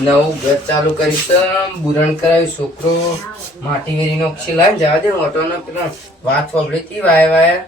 નવું ઘર ચાલુ કરીશું બુરણ કરાવી છોકરો માટી વેરી નો લાવી જવા દે ઓટો નો પેલો વાત સાંભળી હતી વાય વાય.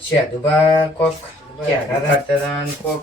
શેદુબા કોક ક્યાં? હતા કોક.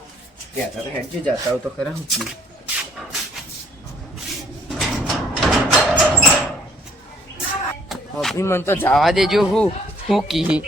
હતા હેડજો જતા હોય તો ખરા હું અભી મને તો જવા દેજો હું હું કી.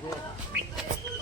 તો?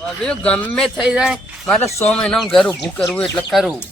હવે ગમે થઈ જાય, મારે સો મહિનામાં ઘર ઊભું કરવું એટલે કરવું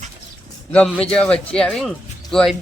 ગમે જેવા વચ્ચે આવી તો આ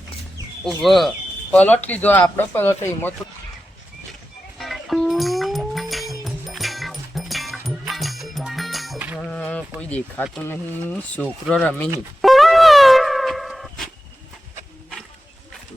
પલોટ લીધો, આપણો પલોટ એમાં તો કોઈ દેખાતું નહીં, છોકરો રમી નહીં.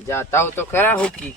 જાતા હો તો ખરા હુકી.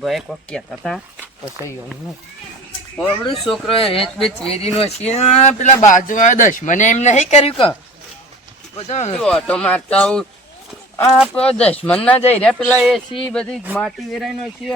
ભાઈ કોક કહેતા હતા, પછી એમનું છોકરો રેત વેરીનો છે. પેલા બાજુવાળા દશમને એમ નહીં કર્યું કે. બધા ઓટો મારતા આવું? આ પેલો દશમન ના જઈ રહ્યા. પેલા એસી બધી માટી વેરાયનો છે.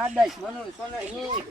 આ દશમન ઓછો નહીં.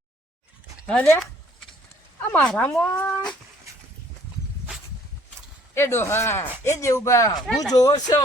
અરે આ મારામાં? એ ડોહા એ જેવું હું જોવો છો?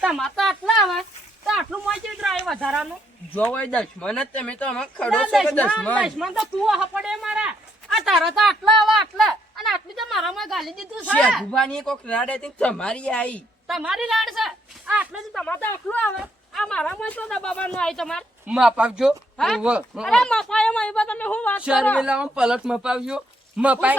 તમાર તો આટલા આવે. તો આટલું મોચી ડ્રાઈવ વધારાનું. જોવો દશમન જ તમે તો અમે ખડો છો કે દશમન દશમન દશમન તો તું આહ મારા. આ તારા તો આટલા આવે આટલા. અને આટલી તો મારામાં ગાલી દીધું છે. શેઠુભાની કોક રાડ હતી તમારી આવી તમારી રાડ છે. આ આટલું તમારે તો આટલું આવે. આ મારામાં તો દબાવવાનું આવી તમારે? માપ આપજો. હા? ઉવ્વ. અરે મપાયો મહિબા તમે શું વાત કરો? શર્મિલામાં પલટ મપાવજો. મપાઈ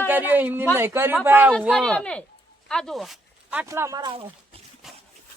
કર્યો એમની નહીં કર્યું ભાઈ. આ જો આટલા મારા આવે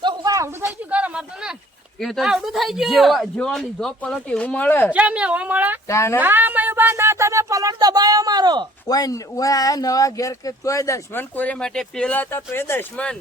તો હું આવડું થઈ ગયું ઘર અમારે ને? એ તો આવડું થઈ ગયું. જેવા જેવા લીધો પલટ એવું મળે. કેમ એવો મળે? ના મયુબા ના તમે પલટ દબાયો મારો. કોઈ ઓય નવા ઘેર કે તોય દશમન કોરે માટે પેલા હતા તોય દશમન.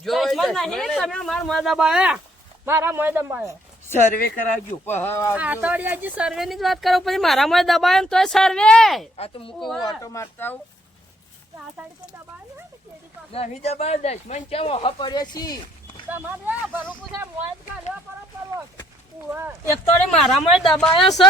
જો દશમન નહીં, તમે મારા મોં દબાયા. મારા મોં દબાયો. સર્વે કરાવજો સર્વે ની જ વાત કરો પછી મારા મોં દબાયો તોય સર્વે. આ તો મૂકો ઓટો મારતા આવું. નહીં દબાય દશમન કેમ ઓહો પડ્યો છી? તમારે આ ભરું પૂછે મોં જ ગાલ્યો પરત પરત. ઓવે. એક તો મારા મોં દબાયો છે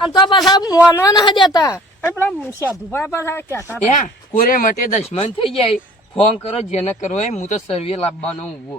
અને તો પાછા મોનવા ના દેતા. અને પેલા સાધુભાઈ પાછા કહેતા કોરે માટે દશમન થઈ જાય ફોન કરો જેને કરવો હોય હું તો સર્વે લાવવાનો ઊભો.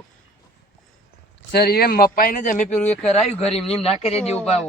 સર્વે મપાઈને જ અમે પેલું એ કરાયું ઘર એમને ના કરી દેવું ભાવ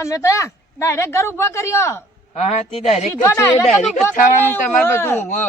અમે તો ડાયરેક્ટ ઘર ઊભા કર્યો. હા હા તે ડાયરેક્ટ સીધો છે direct ડાયરેક્ટ થવાનું તમારે બધું ઊભો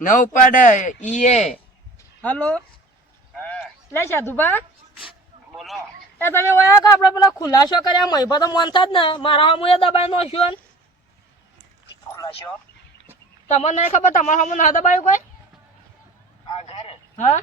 નવ પાડે ઈએ. એ હલો લે સાધુભા એ તમે ઓયા કે આપણે પેલા ખુલાસો કર્યા? મહિબા તો માનતા જ ને. મારા હમુ એ દબાઈ નો છું તમને નહીં ખબર? તમારા હમુ ના દબાયું કોઈ? હા.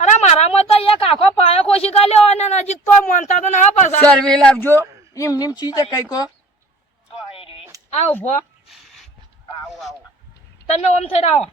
અરે મારા તો એક આખો પાયો ખોશી કાલ્યો અને નજીક તો માનતા તો ના પાછા. સર્વે લાવજો. એમ નિમ ચીજે કઈ કો આ ઊભો. તમે ઓમ થઈ રહો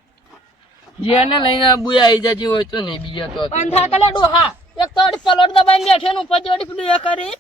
જેને લઈને બુયા આવી જતી હોય તો નહીં બીજા તો. અંધા કલે ડોહા એક તો અડી પલોટ દબાઈને બેઠે નું પછી અડી પેલું એ કરી.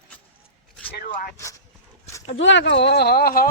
જોવા કે હો હો હો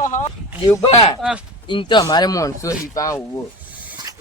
હા. એમ તો અમારે માણસો હિપા ઊભો.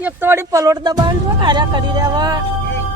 એક તો અડી પલોટ દબાઈને જો કાર્ય કરી રહેવા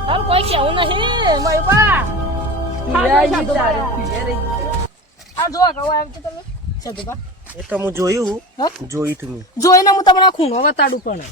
હાલ કોઈ કેવું નહીં. મયબા આ જોવા કહો એમ કે તમે સદુબા એ તો હું જોયું? જોયું તું જોઈને હું તમને ખૂણો બતાડું પણ.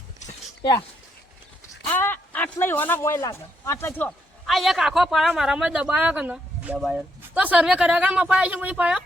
આ આટલા હોના મોય લાગે. આટલા છો. આ એક આખો પાયા મારામાં દબાયો કે ને? દબાયો. તો સર્વે કર્યા કે મપાયો છે મોય પાયો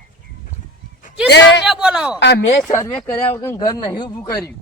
કે સર્વે બોલાવો. આ મેં સર્વે કર્યા વગર ઘર નહીં ઊભું કર્યું.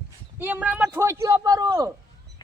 એમનામાં ઠોચ્યો પરો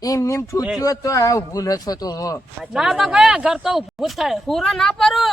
એમ નીમ ઠોચ્યો હોત તો આ ઊભું ન થતું હું. ના તો કયા ઘર તો ઊભું થાય. પૂરો ના પરો.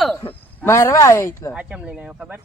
મારવા આવ્યા એટલે. આ કેમ લઈને આવ્યો ખબર?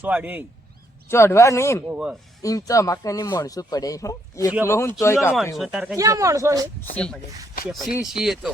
ચોડ્યો ઈ. ચડવા નહીં એમ. એમ તો માકાની માણસો પડે હો. એકલો હું ચિયો કાપ્યો માણસો તાર કઈ ક્યાં માણસો છે. સી સી એ તો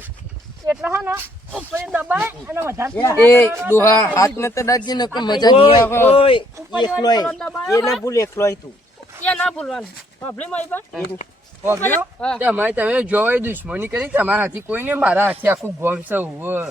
એટલે હા ને ઉપર દબાય અને વધારે એ દોહા હાથ ને તો દાજી ન મજા નહીં આવે ઓય, એકલોય. એ ના ભૂલ એકલોય તું એ ના ભૂલવાનું પ્રોબ્લેમ વાગ્યો? હા. તમારે તમે જોવાય દુશ્મની કરી તમારા હાથી કોઈ ને મારા હાથી આખું ગોમ છે.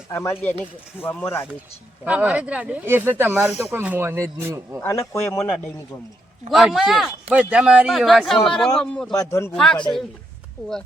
અમારી બેને ગામમાં રાડે જ છે. અમારે જ રાડે. એટલે તમારું તો કોઈ મોને જ નહીં અને આને કોઈ એમાં ના ડઈ ની ગામમાં બધા મારી એવા છે. ગમો બધાને બૂમ હા, પડાય છે. ઉવ્વ.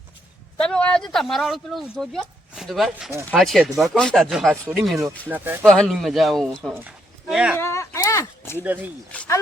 તમે વાયા તમારો વાળું પેલું જોજો દુબા? હા છે દુબા. કોણ તાજો હાથ છોડી મેલો? પહાની મજા આવું હા.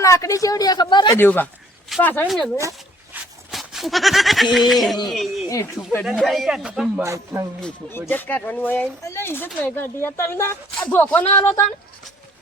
લાકડી ચેવડી છે ખબર દેવબા પાછળ મેલું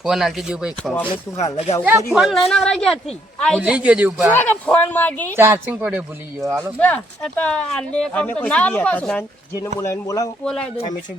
ફોન આલતી દેવ ભાઈ ફોન અમે તું હાલ. જ આવું એ કરી ફોન લઈને આવરા ક્યાંથી આઈ ભૂલી ગયો. દેવ ભાઈ કે ફોન માગી ચાર્જિંગ પડે ભૂલી ગયો. હાલો. બે એ તો કામ ના જેને બોલાવીને બોલાવો બોલાવી દઉં અમે છે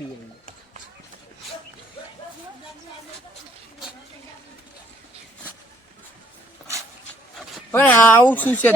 પણ આવું શું છે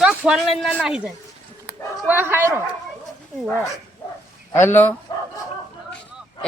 તો ફોન લઈને ના નાહી જાય. કોઈ હાયરો. હેલો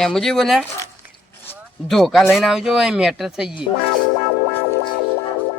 એમ જ બોલ્યા ધોકા લઈને આવજો એ મેટર થઈ ગઈ.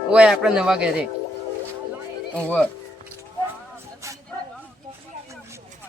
ઓય આપણે નવા ઘરે. ઓવે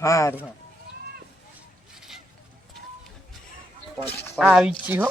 હારું આવી છી હો.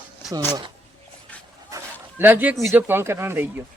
લાવજો એક બીજો ફોન કરવાનો રહી ગયો.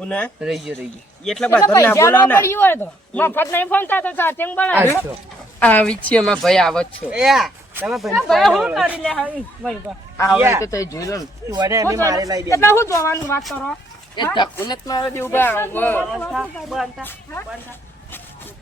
કોને રહી ગયો રહી ગયો એટલે એટલે ના બોલાવ ના પડી હોય તો મફત નહીં ફોન થતો ચાર્જિંગ બળાવે આવજો આવી જ છીએ ભાઈ આવત છો એ આ, તમે ભાઈ ભાઈ હું કરી લે હવે ભાઈ બા. આવે તો તઈ જોઈ લો ને વડે અમે મારે લઈ દે એટલે હું જોવાનું વાત કરો એ ધક્કુને જ મારે દેવું બા ઓવે.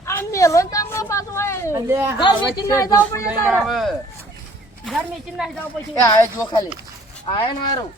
આ મેલો તમને પાછું હોય. ઘર છે, નાહી જવું. આવે. ઘર વેચીને નાહી જવું પડશે. એ જો ખાલી આય ને હારું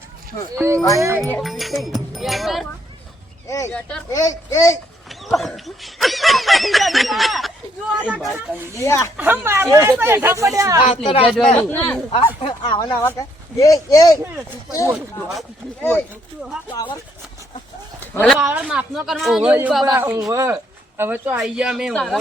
હવે તો આઈ ગયા.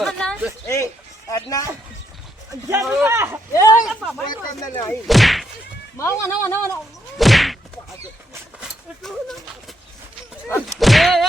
એ અડના જગુબા. એ, બાબા. એ તમને નહીં મારો વાનો, વાનો, વાનો.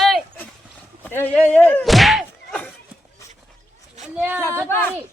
એ, એ, એ એ મારી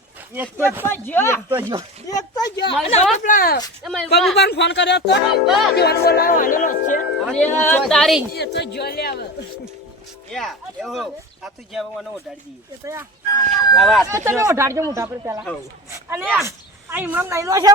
આ ઇમામ નાઈલો છે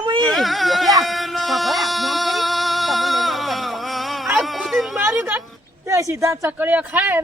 કાં? તે સીધા ચકડીઓ ખાય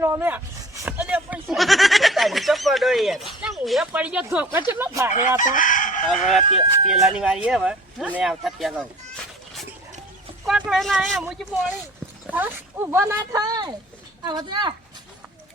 રોમે પણ પછી તારી તો પડો યાર. પડી ગયો? ધોકો કેટલો ભારે આ હવે પેલાની વારી હે હવે. આવતા પેલા કોક લઈને આયા મુજી પોણી હા ઊભો ના થાય. આ બધા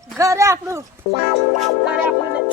ઘરે આપણું. ઘરે આપણું.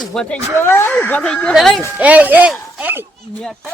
ઊભો થઈ ગયો ઊભો થઈ ગયો. એ એ એ. નેટ.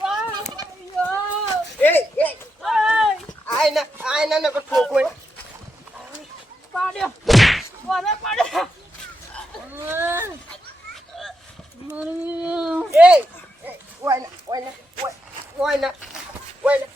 વાહ, એ એ ઓય, આય ના ઠોકો એ. પાડ્યો. કોને પાડ્યો? મારું એ એ ઓય ના ઓય ના ઓય ઓય ના ઓય ના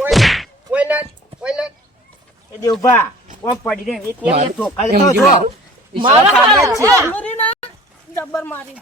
ઓય ના ઓય ના ઓય ના એ દેવભા ઓમ પડી રે એક ને એક ધોકા લેતો જો. મારા જ છે. હાથમાં ના જબ્બર મારી.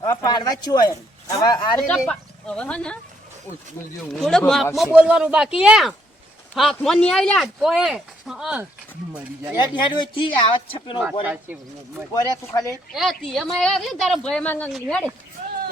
હવે પાડવા છું હવે હવે આ રે ને હવે હા ને. થોડું માપમાં બોલવાનું બાકી હે. હાથમાં નહીં આવી લ્યા કોઈ હા. મરી જાય. હેડ હેડ હોયથી આવાજ છપેલો ઊભો રે માથા છે, મરી. ઊભો રે તું ખાલી. એમાં તારો ભાઈ માં હેડ.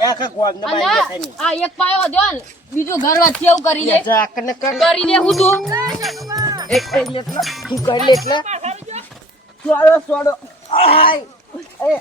એ આખા ગોળ ને અને મારી બેઠા ની આ એક પાયો દો ને બીજું ઘર વાત કેવું કરી લે. કને કર. કરી લે હું તું. કરી લેટલા સોડો. સોડો એ. સોડો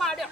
પાડ્યો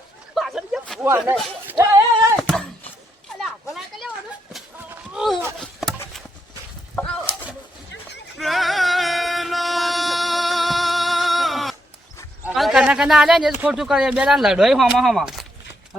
કના કના આલે ને ખોટું કરે બે દાન લડોય હોમાં હોમાં.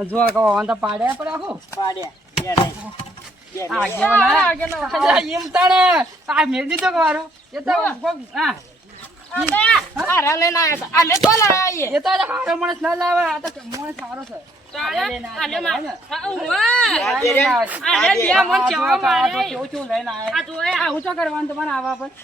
જો કહો વાન તો પાડે પડે આખું. પાડ્યા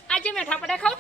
આજે મેઠા પડે ખાવ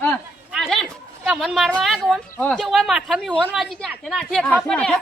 મારવા આ કોણ. કે માથા મી હોન વાજી ત્યાં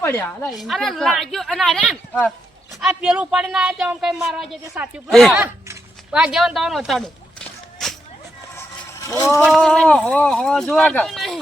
પડ્યા અરે લાગ્યો અને. આ પેલું ઉપાડીને આયા તે આમ કઈ મારવા જતે સાચું નહીં.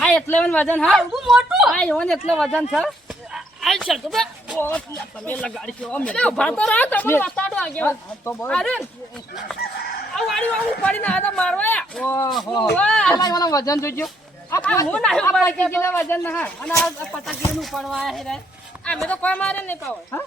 આ એટલે વજન હા. બહુ મોટું. આ એવન એટલે વજન ના આ પાંચ કિલોના પડવા ના હા. છે. અમે તો કોઈ મારે નહીં પાવે હા?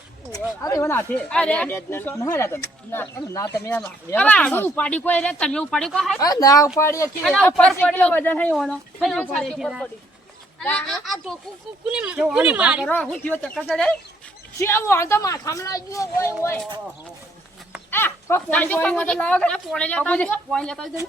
આ તો એવાના અરે ના રે તમે. ના, ના તમે આ ના. ઉપાડી કોઈ રે તમે ઉપાડી કોઈ હાથ ના ઉપાડીએ કે ઉપર પચાસ વજન છે નહીં ઉપાડીએ ઉપર કે. આ- તો કુ- કુ- કુની કુની મારી હું થયો ચક્કર ચડે? શેવું આ તો માથામાં લાગ્યું હોય હોય આ પોણી તાજો પોણી કે? લેતા પોણી લેતા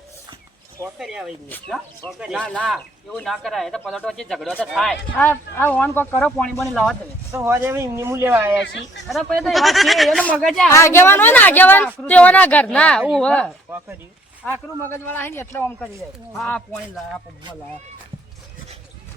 ને. પોકરી આવે છે. હા? પોકરી. ના ના એવું ના કરાય એ તો પલટો ઝઘડો તો થાય આ આ ઓન કોક કરો પોણી બોણી લાવો તમે તો હોજે અમે એમની મું લેવા આવ્યા છીએ. અરે પછી તો એવા છે એનો મગજ આગેવાન હોય ને આગેવાન તેઓના ઘરના ઉહ પોકરી. આકરું મગજ વાળા છે ને એટલે આમ કરી જાય હા પોણી લાયા પગમાં લાયા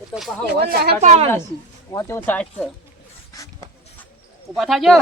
એ તો ઓન પાવાનું. થાય છે ઊભા થાજો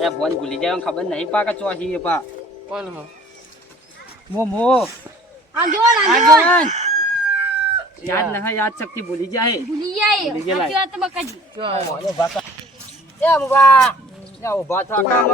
અરે ફોન ભૂલી જાય એમ ખબર નહીં પાકા કે ચોસી પા કોણ હો? મો મો. આગેવાન આગેવાન. યાદ ના યાદ શક્તિ ભૂલી જાય ભૂલી જાય. સાચી વાત બકાજી જો આવ્યો. એ ઊભા એ ઊભા થા કામ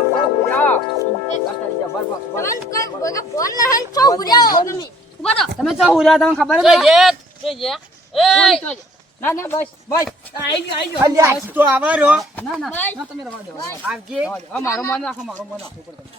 કોઈ કોઈ ફોન ના હન છો ઉડ્યા તમે. ઊભા તો તમે ચો ઉર્યા તમને ખબર જ નહીં? જોઈએ જોઈએ એ. ના ના બસ બસ. આઈ ગયો આઈ ગયો. અલ્યા, તો આવારો. ના ના. બસ. ના તમે રવા દો. આવજે. મારું મન રાખો મારું મન રાખવું પડે તમને.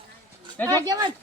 બેસો. આગેવાન.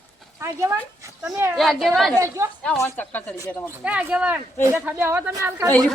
આગેવાન તમે એ આગેવાન. એ ઓન ચક્કર ચડી જાય તમારે એ આગેવાન એ. ખાલી આવો તમે હાલ ભાઈ.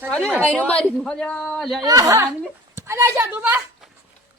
ખાલી અહીં મારી? મારી અલ્યા, લે, એ ની. અરે જાદુબા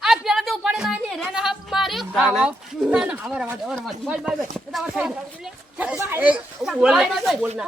આ પેલા તો ઉપાડી ના ને રેને હાથ માર્યો. ના ના હવે રવા દો રવા દો. એ એ, બાય, ને, બાય, બાય. બોલ ના.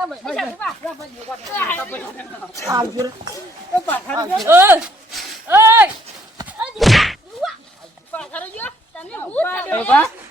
આવજો રે. ઓય ઓય પાછળ જો. તમે હું એ.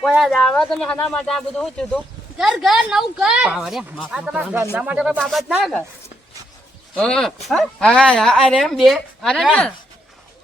કોઈ આજ તમે આના માટે આ બધું શું થયું તું? ઘર ઘર નવું ઘર આ તમારા ધંધા માટે કોઈ બાબત ના કર હા. હા, હા, અરે એમ બે. અરે ને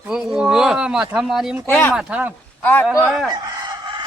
હું ઊંઘો. ઓ, માથા મારી એમ કોઈ માથા આ તો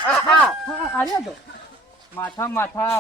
હા, હા, હાલ્યો તો. માથા માથા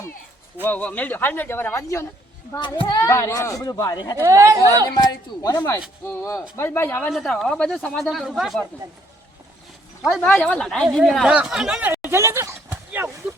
વો વો મેલ દો હાલ મેળજો બરાબર રવા દીજો ને ભારે ભારે બધું ભારે હે તો કોને મારી તું? કોને મારી? ઊંઘો. બસ બસ હવે નતા હવે બધું સમાધાન બસ બસ હવે લડાઈ નહીં મેળા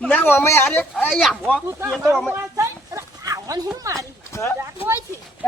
ના, અમે આરે. અયા, હો. એ તો અમે. આવન હું મારી? રાખવાય છે. એ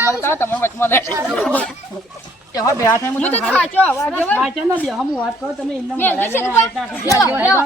આવો, તમે વચમાં લે. એ હવે થાય હું તો થાચો હવે. સાચો ના બે હું વાત કરું તમે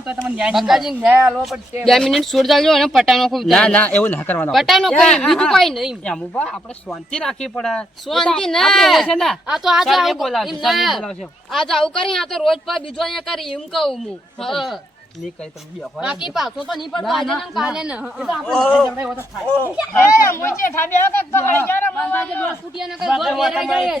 તો તમને ન્યાય બકાજી ન્યાય આલો પણ બે મિનિટ છોડ જાજો અને પટાનો ખૂબ ના ના એવું ના કરવાનો. પટાનો કોઈ બીજું કોઈ નહીં. એમ ઊભા આપણે શાંતિ રાખવી પડે. શાંતિ ના. આ તો આજ આવું બોલાવશે આજ આવું કરી આ તો રોજ પર બીજો અહીંયા કરી એમ કહું હું. હા. નહીં કરી તમે બે હોય. બાકી પાછો તો નહીં પડતો આજે ને કાલે ને એ તો આપણે ઝઘડા થાય. એ મુજે ઠાબે હવે તો વળી ગયા મામા જે દોસ્ત ફૂટિયા ને કઈ વાત વેરાઈ જાય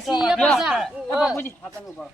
છીએ બે. પાછા એ બાપુજી, હા, તમે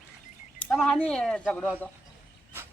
તમે હાની ઝઘડો હતો?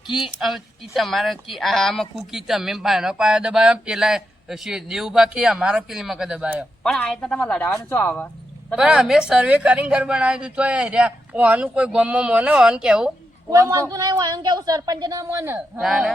કી અ, તમારે કી આમાં કુકી તમે બાયનો પાયો દબાયો? પેલા શી દેવભા કી અમારો પેલી મકા દબાયો? પણ આ રીતના તમારે લડાવવાનું શું આવે? પણ અમે સર્વે કરીને ઘર બનાવ્યું તો એ રહ્યા. ઓનું કોઈ ગમમાં મોને ઓન કેવું? કોઈ માનતું નહીં હોય એમ કેવું સરપંચ ના મને જાણે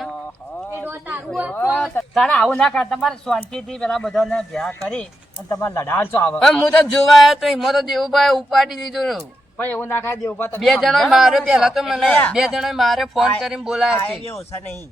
એ ડો તારું તારે આવું ના કર તમારે શાંતિથી પેલા બધાને ભેગા કરી અને તમારે લડાવવાનું શું આવે હું તો જોવા આવ્યો તો એમાં તો દેવુભાઈ ઉપાડી લીધું પણ એવું ના ખાય દેવું બે જણો મારે પેલા તો મને બે જણો મારે ફોન કરીને બોલાયા છે. નહીં.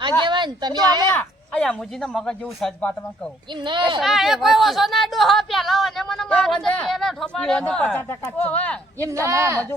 આગેવાન તમે અમે આયા? આ- આ મગજ જેવું સજ બા તમને કહું એમ ને કોઈ ઓછો ના ડો હો પેલા અને મને એમ ના મજુ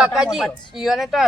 બકાજી ઈયોને તો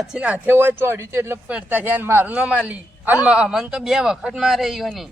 હોય ચોડ્યું એટલે પડતા થયા મારું ન માલી અને મ- તો બે વખત મારે ઈયોને.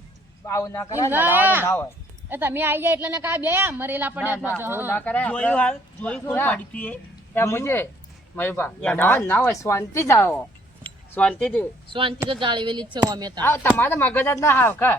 આવું ના કરે ના. હોય. એ તમે આઈ જાય એટલે ને કા બે મરેલા પડ્યા ના કરે જોયું હાલ? જોયું કોણ? મયુભા ના હોય શાંતિ જ આવો શાંતિથી શાંતિ તો જાળવેલી જ છે અમે તમારે મગજ જ ના હાવ કે?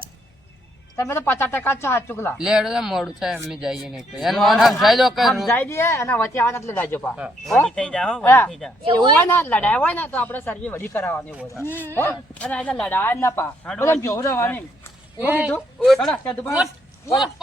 તમે તો પચાસ ટકા જ છો હાથ ચૂકલા. લેડો તો મોડું છે અમે જઈએ ને એનો સમજાઈ દો કે સમજાઈ દઈએ અને વચ્ચે આવવાના એટલે લાજો પા વળી થઈ જાઓ વળી થઈ જાઓ. એવું હોય ને લડાઈ હોય ને તો આપણે સર્વી વડી કરાવવાની હોય. હો? અને એટલે લડાય ના પા. હાડો બધા. જોવું રહેવાની શું કીધું? ઉઠ. ચલો, ચાલ તું બસ. ઉઠ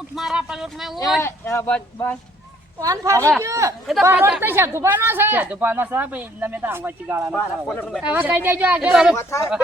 ઉઠ મારા પલટમાં એ, ઉઠ બસ, બસ. વાન ફાડી ગયો? એ તો પલટ તો દુબાનો છે. ચાલ, છે, ભાઈ, એમને તો આંગવાચી ગાળાના હવે કહી દેજો આગળ.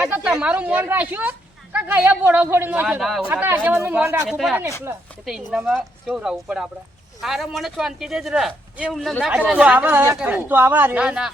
આ તો તમારું મોન રાખ્યું. કે ગયા બોડો ફોડી ના, નાખ્યો ના, એવું આ તો ના આગેવાનું મોન રાખવું પડે ને એટલે એ તો એમનામાં કેવું રહેવું પડે આપણે? હારો મને શાંતિ જ રહે એવું ન ના કરે તો આવા તો આવા રે. ના ના.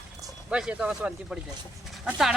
બસ એ તો શાંતિ પડી જાય.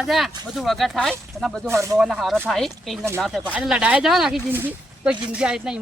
જા બધું થાય અને બધું હરબવાના હારો થાય કઈ ના ના થાય. અને લડાઈ જાય આખી જિંદગી. તો જિંદગી આ રીતના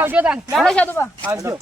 આવજો તાન. લાડો છે તું આવજો.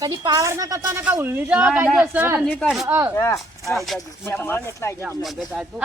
કદી પાવર ના કરતા ને કા ઉલ્લી જવા આઈ જા.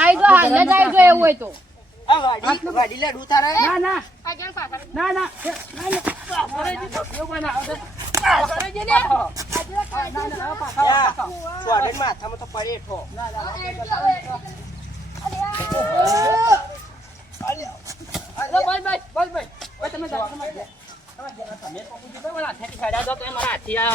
આઈ જો જ આઈ જો એવું હોય તો. માથામાં તો પડે.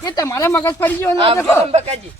કે તમારે મગજ ફરી ગયો બકાજી.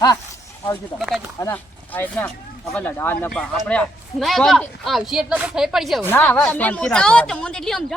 હા? આવજો તો અને આ હવે લડાવા ન પા આપણે ના તો- આવશે એટલે તો થઈ પડી છે ના હવે તમે મોટા હો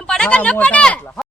પડે કે ન પડે? એટલા.